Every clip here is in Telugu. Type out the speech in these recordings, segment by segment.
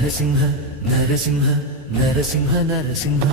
నరసింహ నరసింహ నరసింహ నరసింహ.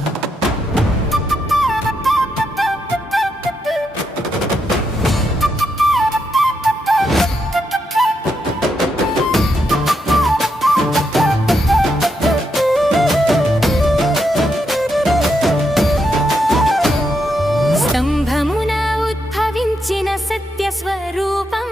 స్తంభమున ఉద్భవించిన సత్య స్వరూపం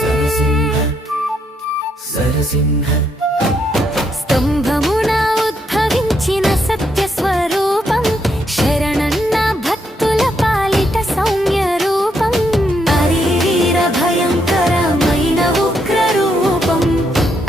సరసింహ సరసింహ. స్తంభమున ఉద్భవించిన సత్య స్వరూపం శరణన్న భక్తుల పాలిట సౌమ్య రూపం అరీర భయంకరమైన ఉగ్ర రూపం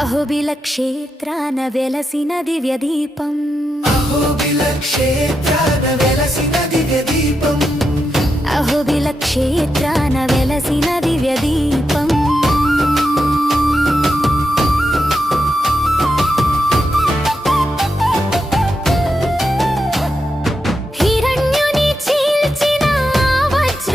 అహోబిల క్షేత్రాన వెలసిన దివ్య దీపం అహోబిల క్షేత్రాన వెలసిన దివ్య దీపం అహోబిల క్షేత్రాన వెలసిన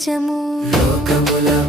నీ లోకముల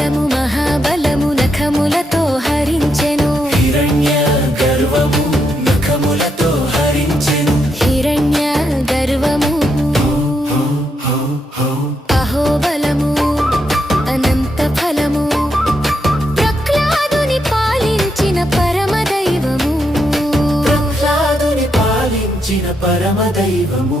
పాలించిన పరమ దైవము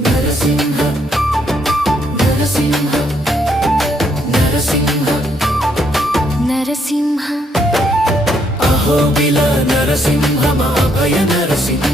నరసింహ నరసింహ నరసింహ. నరసింహ. అహోబిల నరసింహ మా భయ నరసింహ.